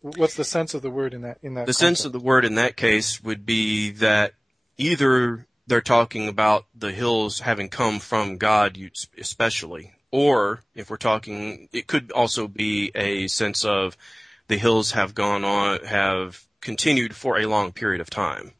What's the sense of the word in that in that the sense of the word in that case would be that either they're talking about the hills having come from God, especially, or if we're talking, it could also be a sense of the hills have gone on, have continued for a long period of time,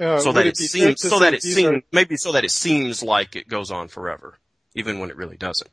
uh, so that it seems, so that it seems, maybe so that it seems like it goes on forever, even when it really doesn't.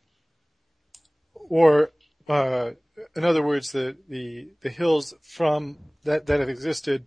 or uh, in other words, the, the the hills from that that have existed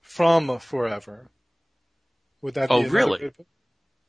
from forever. Would that be Oh, really?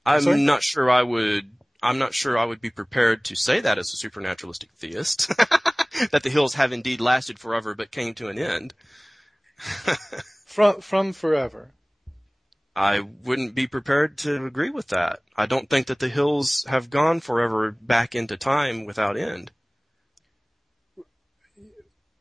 I'm Sorry? not sure I would. I'm not sure I would be prepared to say that as a supernaturalistic theist. that the hills have indeed lasted forever, but came to an end. from from forever? I wouldn't be prepared to agree with that. I don't think that the hills have gone forever back into time without end.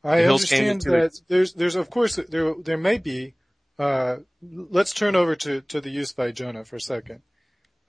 I The hills came understand that there's there's of course there there may be. Uh, let's turn over to, to the use by Jonah for a second.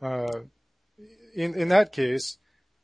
Uh, in in that case,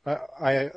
I, I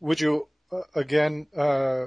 would you uh, again uh,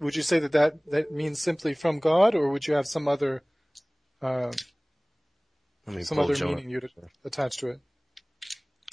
would you say that, that that means simply from God, or would you have some other uh, some other Jonah. meaning you'd attach to it?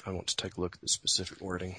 I want to take a look at the specific wording.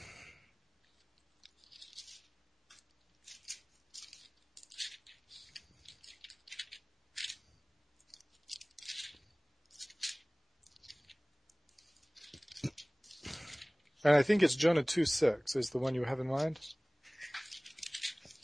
And I think it's Jonah two six is the one you have in mind.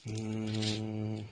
The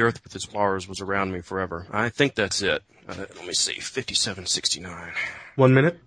earth with its bars was around me forever. I think that's it. Uh, let me see. 5769. One minute.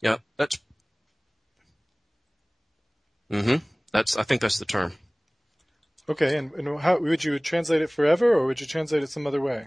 Yeah, that's. Mm-hmm. That's. I think that's the term. Okay, and, and how would you translate it forever, or would you translate it some other way?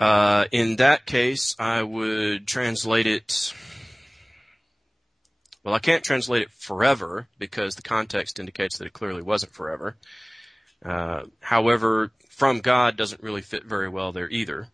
Uh, in that case, I would translate it. Well, I can't translate it forever because the context indicates that it clearly wasn't forever. Uh, however, from God doesn't really fit very well there either.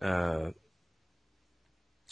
Uh,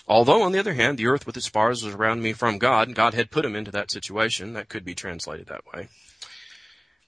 although, on the other hand, the earth with its bars was around me from God, and God had put him into that situation. That could be translated that way.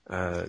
Uh,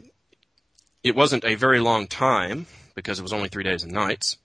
it wasn't a very long time because it was only three days and nights.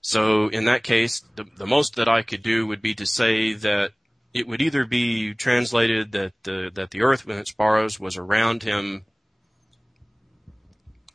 So in that case, the, the most that I could do would be to say that it would either be translated that the that the earth with its bars was around him,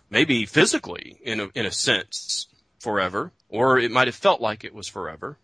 maybe physically in a, in a sense forever, or it might have felt like it was forever,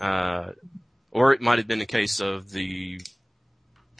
uh, or it might have been a case of the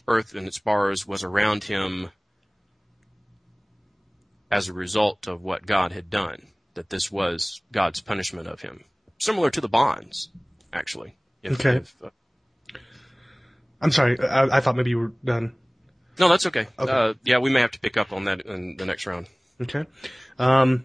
earth and its bars was around him as a result of what God had done, that this was God's punishment of him. Similar to the bonds, actually. If- Okay. if, uh, I'm sorry. I, I thought maybe you were done. no, that's okay. Okay. Uh, yeah, we may have to pick up on that in the next round. Okay. Um,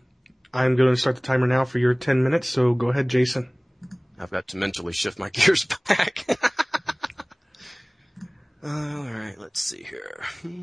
I'm going to start the timer now for your 10 minutes. So go ahead, Jason. I've got to mentally shift my gears back. Uh, all right, let's see here.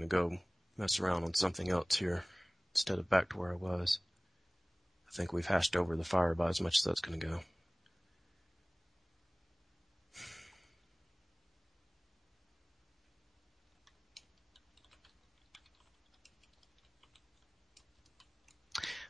I'm gonna go mess around on something else here instead of back to where I was. I think we've hashed over the fire about as much as that's gonna go.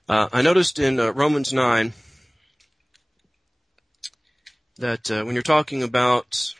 Uh, I noticed in uh, Romans 9 that uh, when you're talking about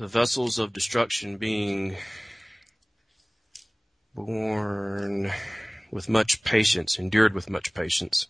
the vessels of destruction being borne with much patience, endured with much patience,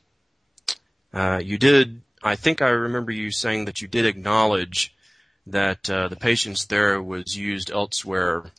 uh, you did, I think I remember you saying that you did acknowledge that uh, the patience there was used elsewhere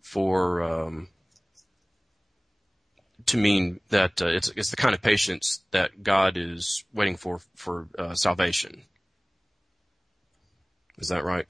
for um, to mean that uh, it's it's the kind of patience that God is waiting for for uh, salvation. Is that right?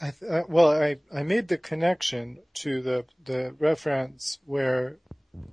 I th- uh, well, I, I made the connection to the the reference where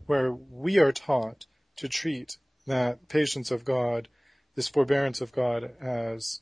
where we are taught to treat that patience of God, this forbearance of God, as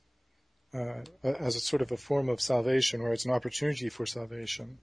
uh, as a sort of a form of salvation, or it's an opportunity for salvation.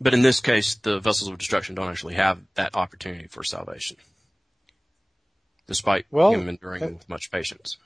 But in this case, the vessels of destruction don't actually have that opportunity for salvation, despite Well, him enduring with much patience.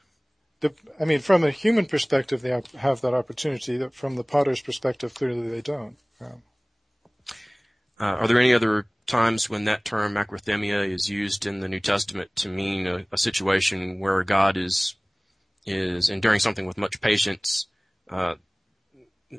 The, I mean, from a human perspective, they have- that opportunity. From the potter's perspective, clearly they don't. Um, Uh, are there any other times when that term makrothumia is used in the New Testament to mean a, a situation where God is is enduring something with much patience, uh,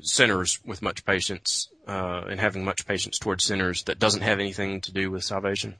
sinners with much patience, uh, and having much patience towards sinners that doesn't have anything to do with salvation?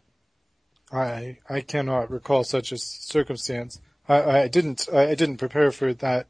I I cannot recall such a circumstance. I, I didn't I, didn't prepare for that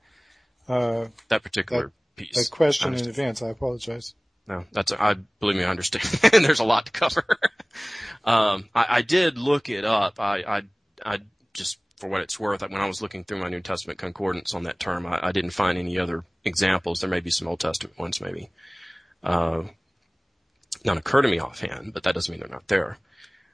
uh, That particular piece. that question in advance. I apologize. No, that's I believe me, I understand. There's a lot to cover. um, I, I did look it up. I, I, I just for what it's worth, when I was looking through my New Testament concordance on that term, I, I didn't find any other examples. There may be some Old Testament ones, maybe. Uh, none occur to me offhand, but that doesn't mean they're not there.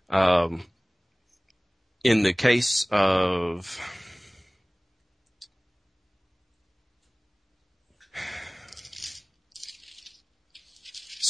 Um, in the case of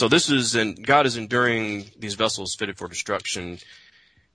So this is, and God is enduring these vessels fitted for destruction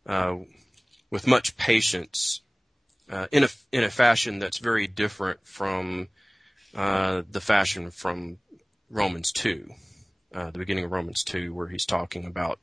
uh, with much patience, uh, in a in a fashion that's very different from uh, the fashion from Romans two, uh, the beginning of Romans two, where he's talking about.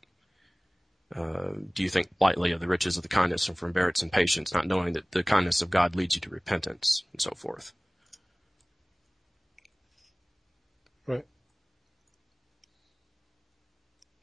Uh, do you think lightly of the riches of the kindness and forbearance and patience, not knowing that the kindness of God leads you to repentance and so forth? Right.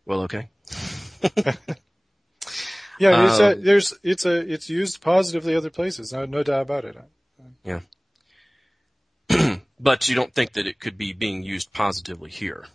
Well, okay. Yeah, it's a, Um, there's it's a it's used positively other places. No, no doubt about it. Yeah. but you don't think that it could be being used positively here?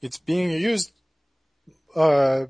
It's being used uh,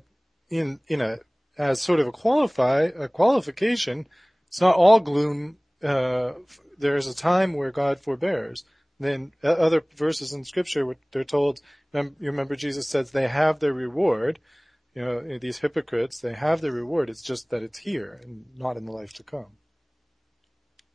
in in a as sort of a qualify a qualification. It's not all gloom. Uh, there's a time where God forbears. Then uh, other verses in Scripture, they're told. You remember Jesus says they have their reward. You know, eh, these hypocrites, they have their reward. It's just that it's here and not in the life to come.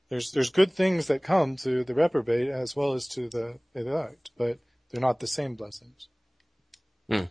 There's there's good things that come to the reprobate as well as to the elect, but they're not the same blessings. Hmm.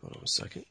Hold on a second.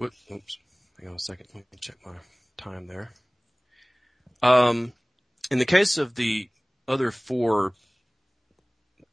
Oops. Hang on a second. Let me check my time there. Um, in the case of the other four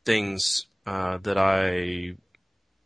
things uh, that I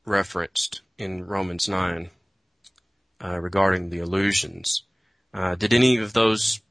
referenced in Romans 9 uh, regarding the illusions, uh, did any of those,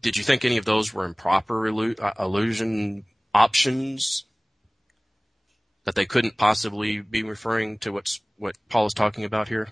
did you think any of those were improper illu- uh, illusion options? That they couldn't possibly be referring to what's what Paul is talking about here?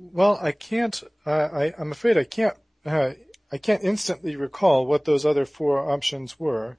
Well, I can't. I, I'm afraid I can't. Uh, I can't instantly recall what those other four options were.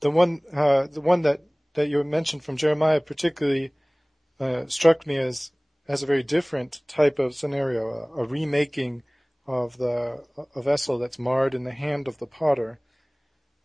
The one, uh, the one that that you mentioned from Jeremiah, particularly uh, struck me as as a very different type of scenario, a, a remaking of the a vessel that's marred in the hand of the potter,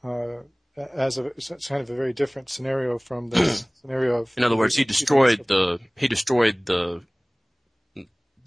uh, as a kind of a very different scenario from the scenario of. In other words, he destroyed the he destroyed the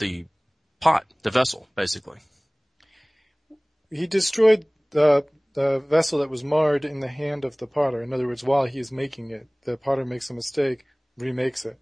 the pot, the vessel, basically. he destroyed the the vessel that was marred in the hand of the potter. In other words, while he is making it, the potter makes a mistake, remakes it.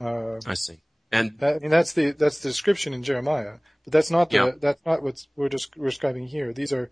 Uh, I see. And that, mean, that's the that's the description in Jeremiah, but that's not the Yeah. that's not what we're just describing here. These are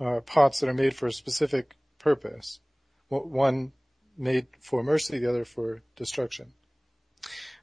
uh, pots that are made for a specific purpose. One made for mercy, the other for destruction.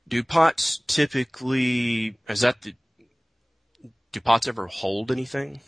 Do pots typically is that the do pots ever hold anything?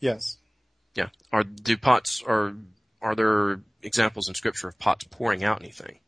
Yes. Yeah. Are do pots are are there examples in scripture of pots pouring out anything?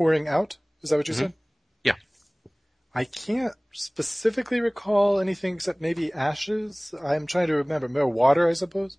pouring out. Is that what you said? Yeah. I can't specifically recall anything except maybe ashes. I'm trying to remember. More water, I suppose.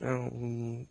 Um,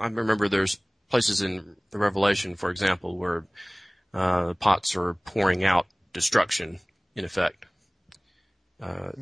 I remember there's places in the Revelation, for example, where uh, pots are pouring out destruction, in effect. Uh,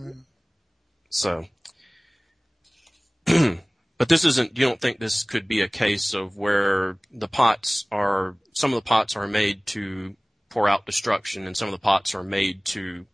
So, but this isn't. You don't think this could be a case of where the pots are? Some of the pots are made to pour out destruction, and some of the pots are made to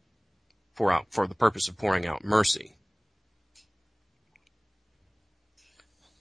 pour out for the purpose of pouring out mercy.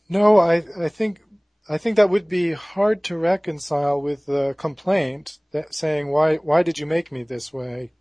No, I, I think I think that would be hard to reconcile with the complaint that saying why why did you make me this way?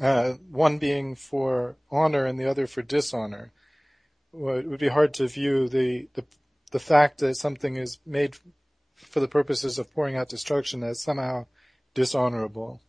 Uh, one being for honor and the other for dishonor. Well, it would be hard to view the, the the fact that something is made for the purposes of pouring out destruction as somehow dishonorable.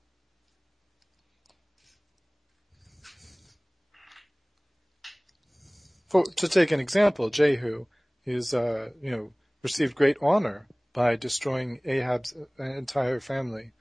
For, to take an example, Jehu is uh, you know received great honor by destroying Ahab's entire family,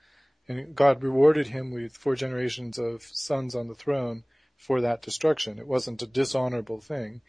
and God rewarded him with four generations of sons on the throne for that destruction. It wasn't a dishonorable thing,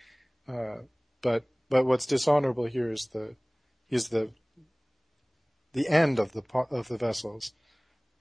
uh, but but what's dishonorable here is the is the the end of the of the vessels.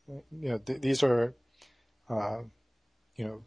You know, th- these are, uh, you know,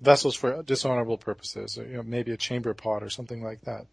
vessels for dishonorable purposes. You know, maybe a chamber pot or something like that.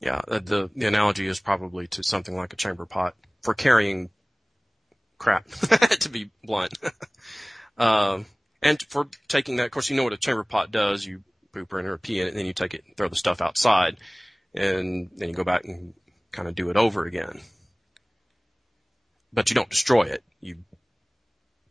Yeah, uh, the the analogy is probably to something like a chamber pot for carrying crap, to be blunt, um, and for taking that. Of course, you know what a chamber pot does. You poop in or pee in it, and then you take it, and throw the stuff outside, and then you go back and kind of do it over again. But you don't destroy it. You,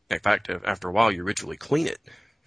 in fact, after a while, you ritually clean it,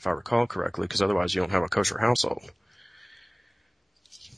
if I recall correctly, because otherwise you don't have a kosher household.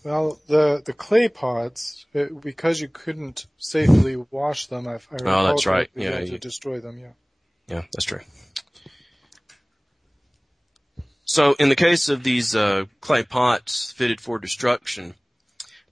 Well, the the clay pots, uh, because you couldn't safely wash them, I, I recall Oh, that's right. you Yeah, had to you- destroy them. Yeah. Yeah, that's true. So, in the case of these uh, clay pots fitted for destruction,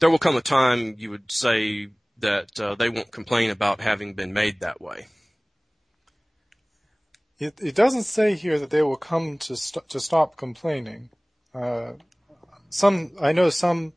there will come a time you would say that uh, they won't complain about having been made that way. It, it doesn't say here that they will come to st- to stop complaining. Uh, some I know some,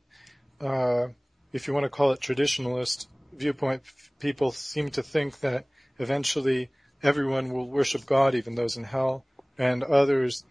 uh, if you want to call it traditionalist viewpoint, people seem to think that eventually everyone will worship God, even those in hell, and others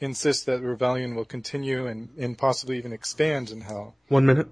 insist that rebellion will continue and, and possibly even expand in hell. One minute.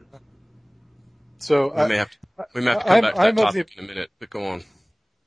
So We I- may have to, we may have to come I'm- back to I'm that of the- topic in a minute, but go on.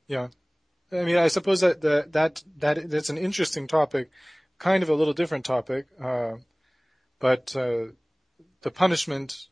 Yeah. I mean, I suppose that that that, that that's an interesting topic, kind of a little different topic, uh, but uh, the punishment,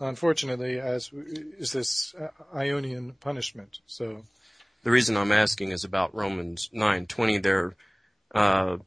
unfortunately, as is this uh, aionian punishment. So The reason I'm asking is about Romans 9:20. There, uh,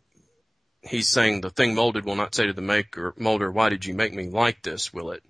he's saying the thing molded will not say to the maker, molder, why did you make me like this? Will it?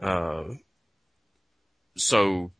Uh, so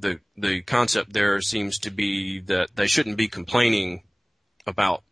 the the concept there seems to be that they shouldn't be complaining about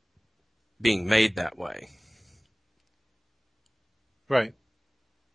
being made that way. right,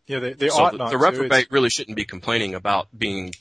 yeah, they they so ought the, not the to. reprobate It's- really shouldn't be complaining about being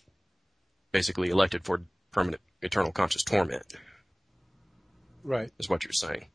basically elected for permanent eternal conscious torment. Right, Is what you're saying.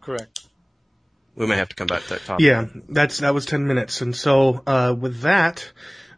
correct. We may have to come back to that topic. Yeah, that's that was ten minutes, and so uh, with that,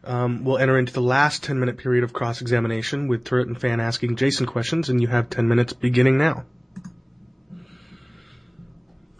um, we'll enter into the last ten minute period of cross examination with Turretin Fan asking Jason questions, and you have ten minutes beginning now.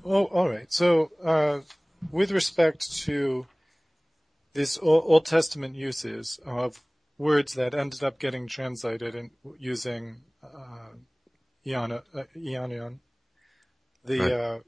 Oh, all right. So, uh, with respect to this O- Old Testament uses of words that ended up getting translated and using uh, Iana, uh, aionian, the Right. uh,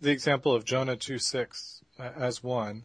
the example of Jonah two six uh, as one,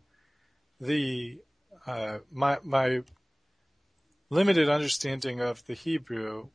the uh, my my limited understanding of the Hebrew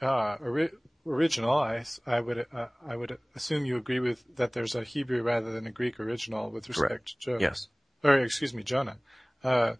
uh, ori- original, I, I would uh, I would assume you agree with that there's a Hebrew rather than a Greek original with respect Correct. to Jonah. Yes. Or excuse me, Jonah. Uh,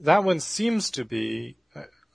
that one seems to be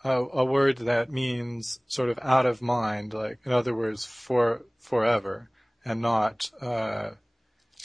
a, a word that means sort of out of mind, like in other words, for forever, and not uh,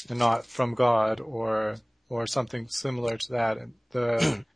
and not from God or or something similar to that. And The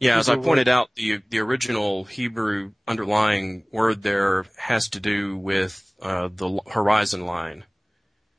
Yeah, as I Hebrew pointed out, the the original Hebrew underlying word there has to do with uh, the horizon line,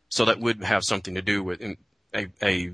so that would have something to do with a a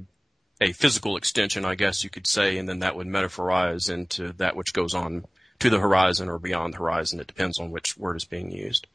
a physical extension, I guess you could say, and then that would metaphorize into that which goes on to the horizon or beyond the horizon. It depends on which word is being used.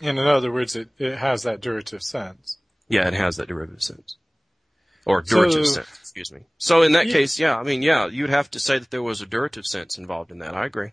and in other words, it, it has that durative sense. Yeah, it has that derivative sense. Or So- durative sense, excuse me. So in that Yeah. case, yeah, I mean, yeah, you'd have to say that there was a durative sense involved in that. I agree.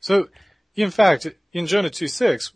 So, in fact, in Jonah 2 6,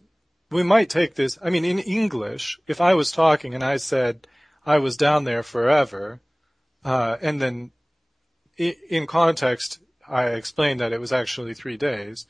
we might take this. I mean, in English, if I was talking and I said I was down there forever, uh, and then in context, I explained that it was actually three days,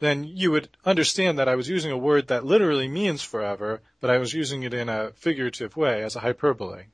then you would understand that I was using a word that literally means forever, but I was using it in a figurative way as a hyperbole.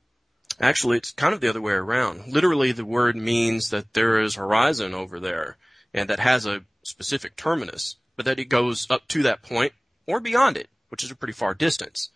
Actually, it's kind of the other way around. Literally, the word means that there is horizon over there, and that has a specific terminus, but that it goes up to that point or beyond it, which is a pretty far distance.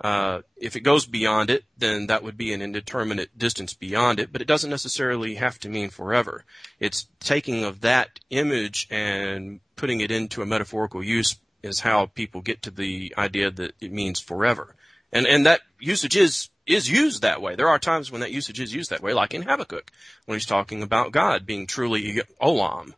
Uh, if it goes beyond it, then that would be an indeterminate distance beyond it, but it doesn't necessarily have to mean forever. It's taking of that image and putting it into a metaphorical use is how people get to the idea that it means forever. And, and that usage is, is used that way. There are times when that usage is used that way, like in Habakkuk, when he's talking about God being truly olam.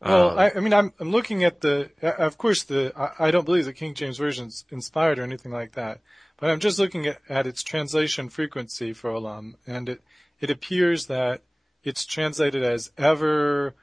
Well, Um, I, I mean, I'm, I'm looking at the, uh, of course, the, I, I don't believe the King James Version is inspired or anything like that, but I'm just looking at, at its translation frequency for olam, and it, it appears that it's translated as ever,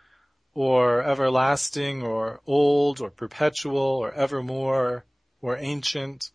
or everlasting, or old, or perpetual, or evermore, or ancient,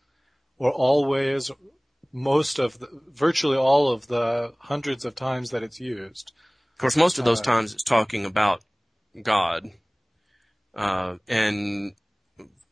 or always, most of the, virtually all of the hundreds of times that it's used. Of course, most of those Uh, times it's talking about God, uh, and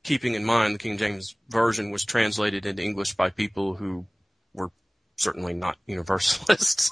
keeping in mind the King James version was translated into English by people who were certainly not universalists.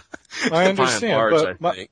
I understand, large, but I my-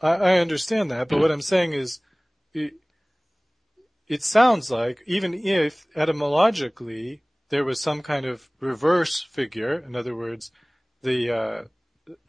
I, I understand that, but what I'm saying is, it, it sounds like even if etymologically there was some kind of reverse figure, in other words, the uh,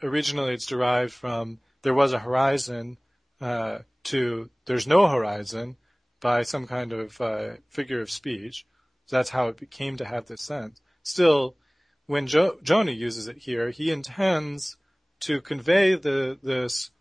originally it's derived from there was a horizon uh, to there's no horizon by some kind of uh, figure of speech. So that's how it came to have this sense. Still, when jo- Jonah uses it here, he intends to convey the this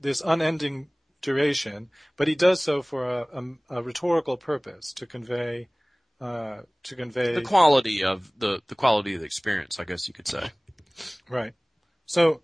this unending duration, but he does so for a, a, a rhetorical purpose to convey uh, to convey The quality of the, the quality of the experience, I guess you could say. right. So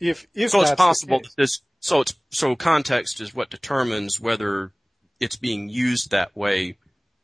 if if So it's possible that this, so it's, so context is what determines whether it's being used that way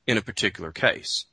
in a particular case.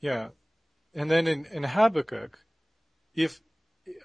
Yeah, and then in, in Habakkuk, if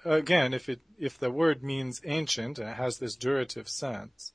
again, if it if the word means ancient and it has this durative sense,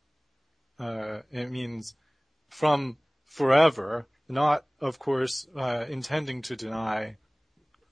uh, it means from forever, not of course uh, intending to deny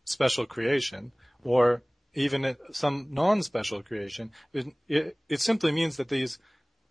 special creation or even some non-special creation. It, it, it simply means that these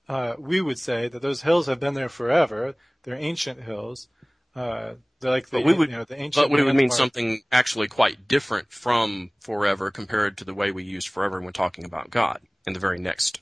uh, we would say that those hills have been there forever. They're ancient hills. Uh, they're like the, But we would- you know, the ancient But it would mean landmark- something actually quite different from forever compared to the way we use forever when talking about God in the very next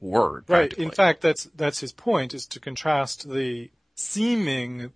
word. Right. In fact, that's that's his point is to contrast the seeming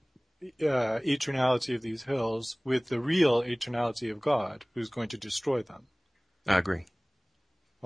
uh, eternality of these hills with the real eternality of God, who's going to destroy them. I agree.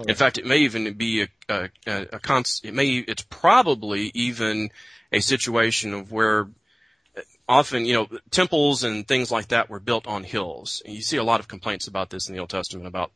In fact, it may even be a, a, a, a cons- it may, it's probably even a situation of where often, you know, temples and things like that were built on hills. And you see a lot of complaints about this in the Old Testament about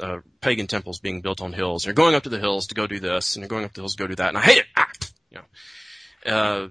uh, pagan temples being built on hills. You're going up to the hills to go do this, and you're going up the hills to go do that, and I hate it. Ah! You know. Uh,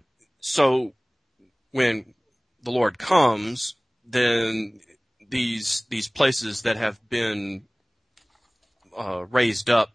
so when the Lord comes, then these these places that have been uh, raised up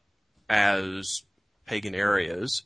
as pagan areas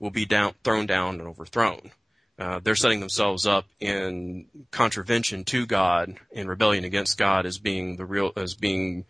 will be down, thrown down and overthrown. Uh, they're setting themselves up in contravention to God, in rebellion against God, as being the real, as being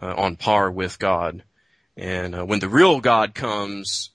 uh, on par with God. And uh, when the real God comes,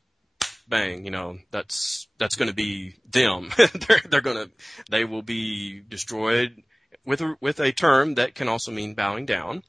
bang, you know, that's that's going to be them. they're they're going to they will be destroyed with a, with a term that can also mean bowing down.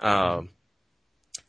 Um,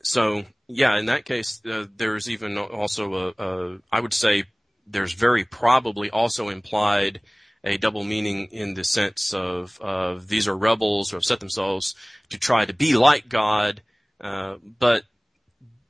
so yeah, in that case, uh, there's even also a, a, I would say there's very probably also implied a double meaning in the sense of, of these are rebels who have set themselves to try to be like God, uh, but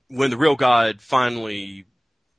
when the real God finally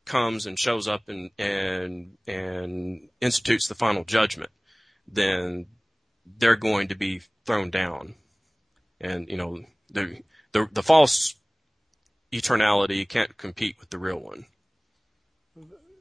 comes and shows up and and and institutes the final judgment, then they're going to be thrown down, and you know the the the false eternality can't compete with the real one.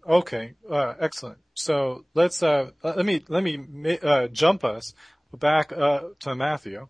Okay, uh, excellent. So let's uh, let me let me uh, jump us back uh, to Matthew,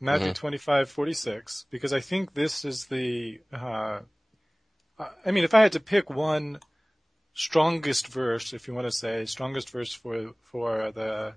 Matthew mm-hmm. twenty five forty six, because I think this is the. Uh, I mean, if I had to pick one strongest verse, if you want to say strongest verse for for the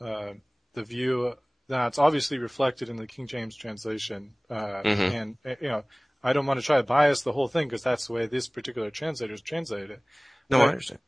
uh, the view that's obviously reflected in the King James translation, mm-hmm. and you know, I don't want to try to bias the whole thing because that's the way this particular translator has translated it. No, but I understand.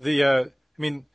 The, uh, I mean,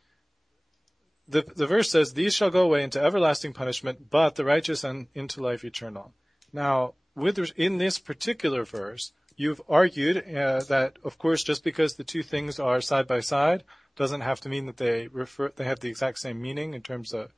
the the verse says, "These shall go away into everlasting punishment, but the righteous and into life eternal." Now, with in this particular verse, you've argued uh, that, of course, just because the two things are side by side doesn't have to mean that they refer they have the exact same meaning in terms of,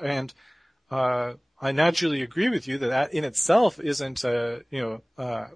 and uh, I naturally agree with you that that in itself isn't, uh, you know, uh,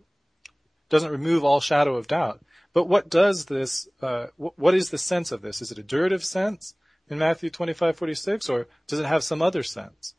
doesn't remove all shadow of doubt. But what does this, uh, what is the sense of this? Is it a durative sense in Matthew 25:46, or does it have some other sense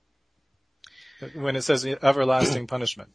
when it says everlasting punishment?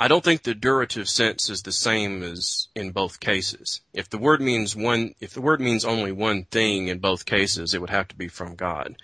I don't think the durative sense is the same as in both cases. If the word means one, if the word means only one thing in both cases, it would have to be from God.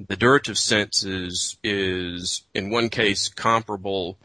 The durative sense is, is in one case comparable.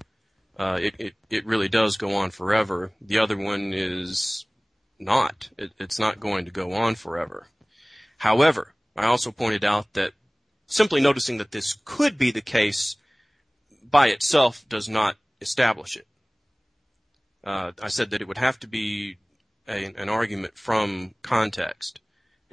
Uh, it, it, it really does go on forever. The other one is not. It, it's not going to go on forever. However, I also pointed out that simply noticing that this could be the case by itself does not establish it. Uh, I said that it would have to be a, an argument from context,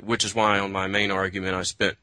which is why on my main argument I spent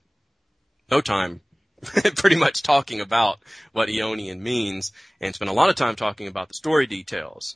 no time pretty much talking about what aionian means and spent a lot of time talking about the story details.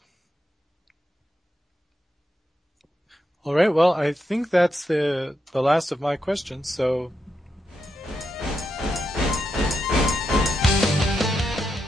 All right. Well, I think that's the the last of my questions. So.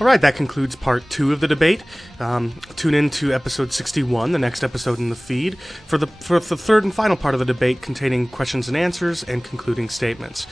All right, that concludes part two of the debate. Um, tune in to episode 61, the next episode in the feed, for the for the third and final part of the debate containing questions and answers and concluding statements.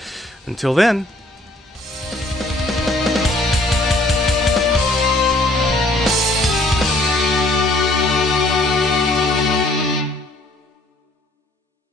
Until then,